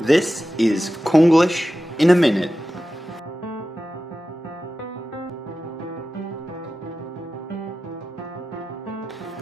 This is Konglish in a Minute.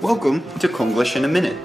Welcome to Konglish in a Minute.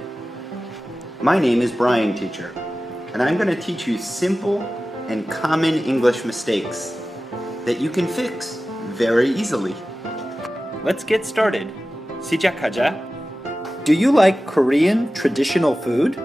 My name is Bryan Teacher, and I'm going to teach you simple and common English mistakes that you can fix very easily. Let's get started. Sija kaja. Do you like Korean traditional food?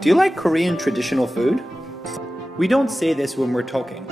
Do you like Korean traditional food? We don't say this when we're talking.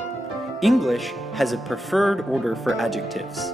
English has a preferred order for adjectives.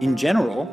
In general,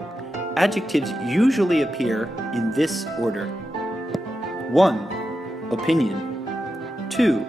adjectives usually appear in this order 1. Opinion. 2.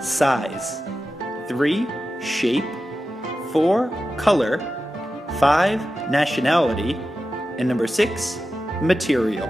Size. 3. Shape. 4. Color. 5. Nationality. And number 6. Material.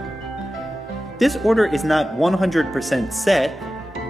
This order is not 100% set,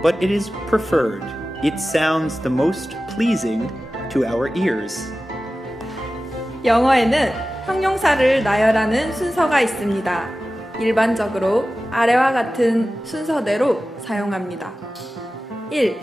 but it is preferred. It sounds the most pleasing to our ears. 영어에는 형용사를 나열하는 순서가 있습니다. 일반적으로 아래와 같은 순서대로 사용합니다. 1.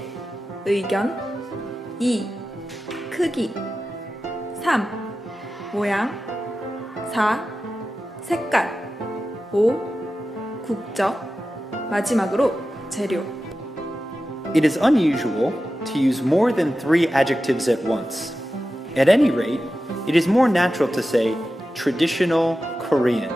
의견 2. 크기 3. 모양 4. 색깔 5. 국적 마지막으로 재료 It is unusual to use more than three adjectives at once. At any rate, it is more natural to say traditional Korean.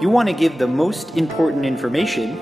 You want to give the most important information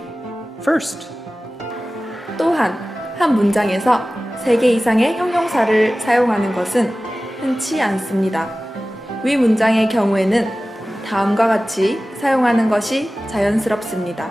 first. 또한 한 문장에서 3개 이상의 형용사를 사용하는 것은 흔치 않습니다. 위 문장의 경우에는 다음과 같이 사용하는 것이 자연스럽습니다.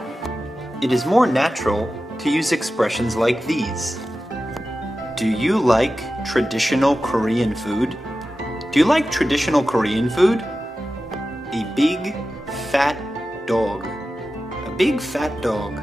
It is more natural to use expressions like these. Do you like traditional Korean food? Do you like traditional Korean food? A big, fat dog. A big, fat dog.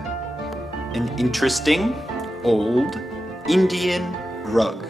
An interesting, old Indian rug.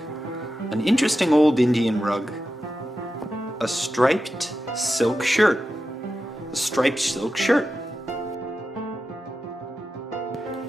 An interesting old Indian rug. A striped silk shirt. A striped silk shirt.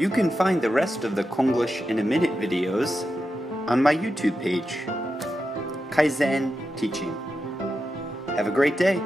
You can find the rest of the Konglish in a Minute videos on my YouTube page, Kaizen Teaching. Have a great day.